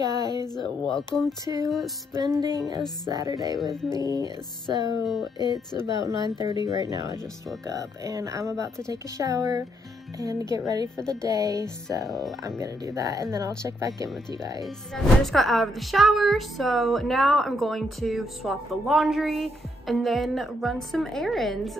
guys, welcome to spending a Saturday with me. So it's about 9.30 right now, I just woke up and I'm about to take a shower and get ready for the day. So I'm gonna do that and then I'll check back in with you guys. I just got out of the shower, so now I'm going to swap the laundry and then run some errands.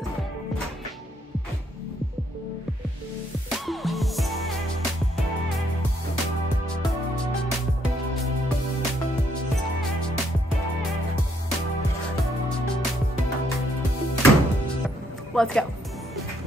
Let's go.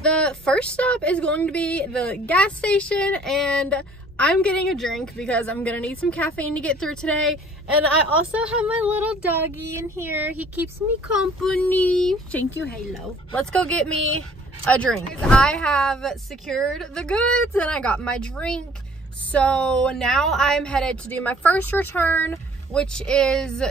The first stop is going to be the gas station and I'm getting a drink because I'm gonna need some caffeine to get through today. And I also have my little doggy in here. He keeps me company. Thank you, Halo. Let's go get me a drink. I have secured the goods and I got my drink. So now I'm headed to do my first return which is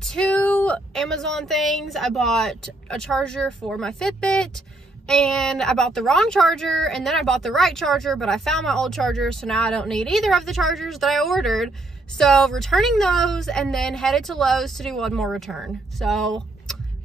two Amazon things. I bought a charger for my Fitbit and I bought the wrong charger and then I bought the right charger, but I found my old charger. So now I don't need either of the chargers that I ordered. So returning those and then headed to Lowe's to do one more return. So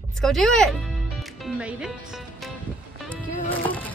let's go do it. Made it.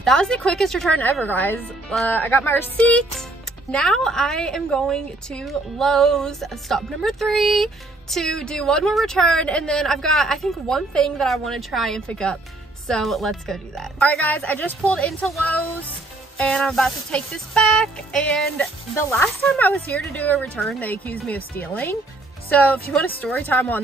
That was the quickest return ever, guys. Uh, I got my receipt now I am going to Lowe's, stop number three, to do one more return. And then I've got, I think, one thing that I want to try and pick up. So let's go do that. All right, guys, I just pulled into Lowe's and I'm about to take this back. And the last time I was here to do a return, they accused me of stealing. So if you want a story time on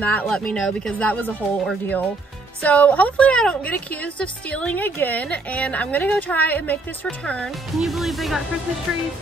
that, let me know because that was a whole ordeal. So hopefully I don't get accused of stealing again and I'm gonna go try and make this return. Can you believe they got Christmas trees?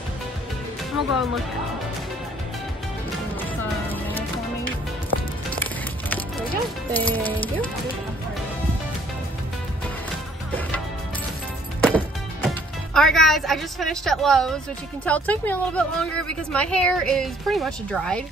Gonna go look at go. Thank you. Alright guys, I just finished at Lowe's, which you can tell took me a little bit longer because my hair is pretty much dried.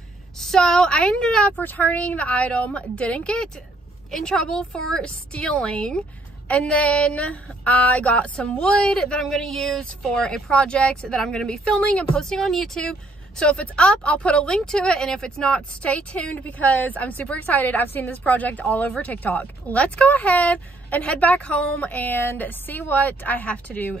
So I ended up returning the item, didn't get in trouble for stealing. And then I got some wood that I'm gonna use for a project that I'm gonna be filming and posting on YouTube. So if it's up, I'll put a link to it. And if it's not, stay tuned because I'm super excited. I've seen this project all over TikTok. Let's go ahead and head back home and see what I have to do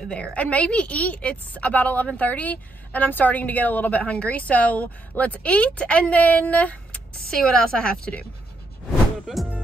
there. And maybe eat. It's about 11.30 and I'm starting to get a little bit hungry. So let's eat and then see what else I have to do.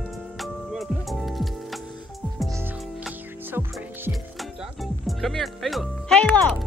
Come here, Halo. Halo!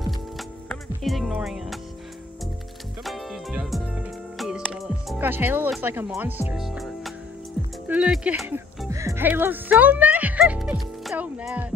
Come here. He's ignoring us. Come here. He's jealous. Come here. He is jealous. Gosh, Halo looks like a monster. Look at him. Halo's so mad. He's so mad.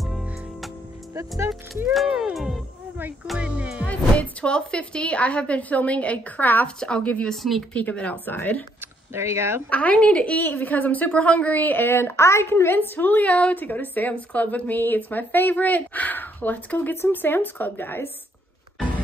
That's so cute. Oh my goodness. It's 12.50. I have been filming a craft. I'll give you a sneak peek of it outside. There you go. I need to eat because I'm super hungry and I convinced Julio to go to Sam's Club with me. It's my favorite. Let's go get some Sam's Club, guys.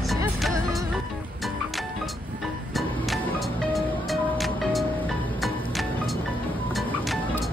Sam's Club.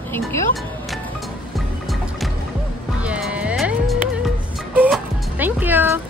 Thank you. Yes. Thank you.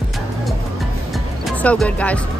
So good, guys.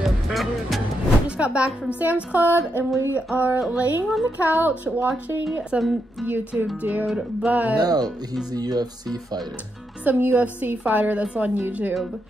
just got back from Sam's Club and we are laying on the couch watching some YouTube dude, but no, he's a UFC fighter. Some UFC fighter that's on YouTube.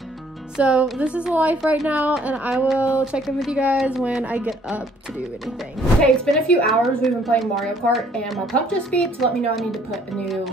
So this is life right now, and I will check in with you guys when I get up to do anything. Okay, it's been a few hours. We've been playing Mario Kart, and my pump just beat to let me know I need to put a new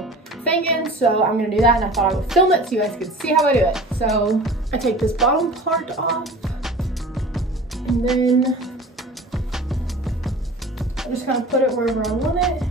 thing in. So I'm gonna do that, and I thought I would film it so you guys could see how I do it. So I take this bottom part off, and then I'm just kind of put it wherever I want it.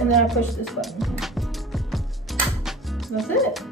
And then I push this button. That's it.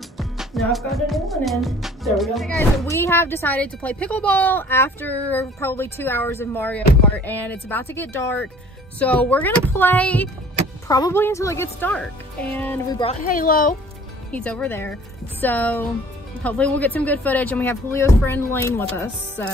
Now I've got a new one in. There we go. Hey guys, we have decided to play pickleball after probably two hours of Mario Kart and it's about to get dark. So we're gonna play probably until it gets dark. And we brought Halo. He's over there. So hopefully we'll get some good footage and we have Julio's friend Lane with us. So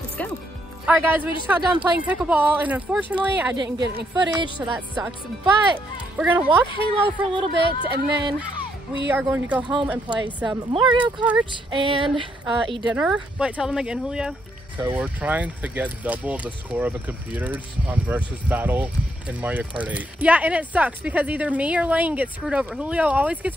let's go. All right, guys, we just got done playing pickleball, and unfortunately, I didn't get any footage, so that sucks. But we're gonna walk Halo for a little bit, and then we are going to go home and play some Mario Kart and uh, eat dinner. Wait, tell them again, Julio. So we're trying to get double the score of the computers on versus battle in Mario Kart 8. Yeah, and it sucks because either me or Lane gets screwed over. Julio always gets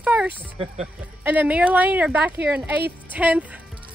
first, and then me or Lane are back here in eighth, tenth.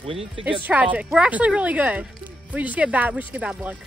We need to get It's tragic. We're actually really good. We just get bad. We just get bad luck.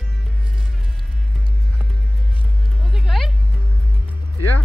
Was it good? Yeah.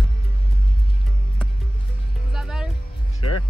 Was that better? Sure.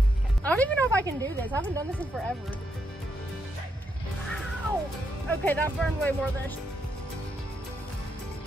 I don't even know if I can do this. I haven't done this in forever. Ow! Okay, that burned way more than it should.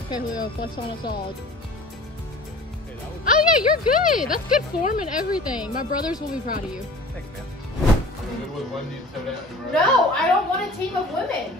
Okay, Julio, flex on us all. Hey, that was Oh yeah, you're good. That's good form and everything. My brothers will be proud of you. Thanks, man. With Wendy, Toadette, and No, I don't want a team of women.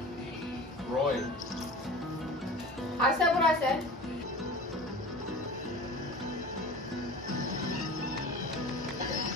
Roy. I said what I said.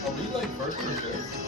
Are we like first or fifth?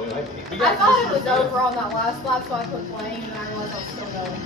I thought it was over on that last lap, so I quit playing, and I realized I was still going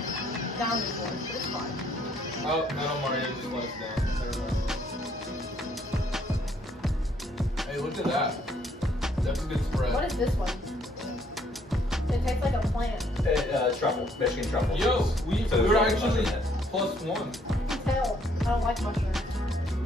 down the course. It's fine. Oh, Metal Mario just let us down. Never mind. Hey, look at that. That's a good spread. What is this one? It tastes like a plant. Uh, truffle, Michigan truffle. Yo, we, So we're actually mushroom in it. plus one. Tell. I don't like mushrooms.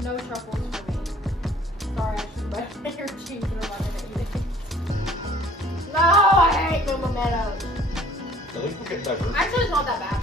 No truffles for me. Sorry, I should buy your cheese and I'm not gonna eat it. No, I hate Moo Moo Meadows. At least we're getting diverse. Actually, it's not that bad.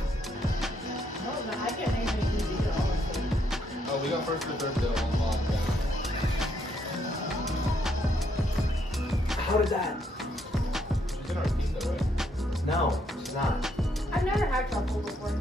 Oh, no, I can't name anything either, honestly. Oh, we got first or third though on mom. How did that? She's in our team though, right? No, she's not. I've never had truffle before.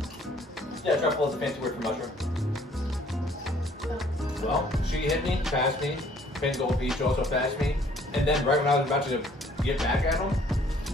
Yeah, truffle is a fancy word for mushroom. No. Well, she hit me, passed me. Pink Gold Peach also passed me. And then right when I was about to get back at him,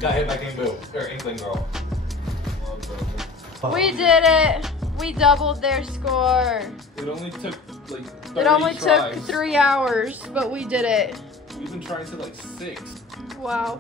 got hit by King Boo, or Inkling Girl. We did it. We doubled their score. It only took like It only tries. took three hours, but we did it. We've been trying to like six. Wow.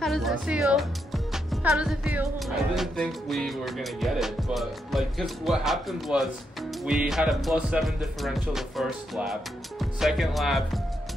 How does it feel? one. How does it feel? I didn't think we were gonna get it, but like, cause what happened was we had a plus seven differential the first lap. Second lap,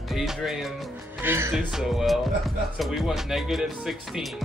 Adrian didn't do so well, so we went negative 16,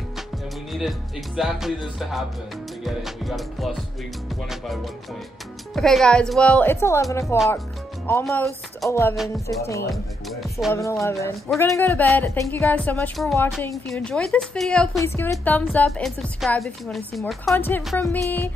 and we needed exactly this to happen to get it. We got a plus. We won it by one point. Okay, guys. Well, it's 11 o'clock. Almost 11, 15. It's 11, 11. We're gonna go to bed. Thank you guys so much for watching. If you enjoyed this video, please give it a thumbs up and subscribe if you want to see more content from me.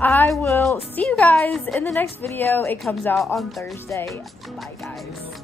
I will see you guys in the next video. It comes out on Thursday. Bye, guys.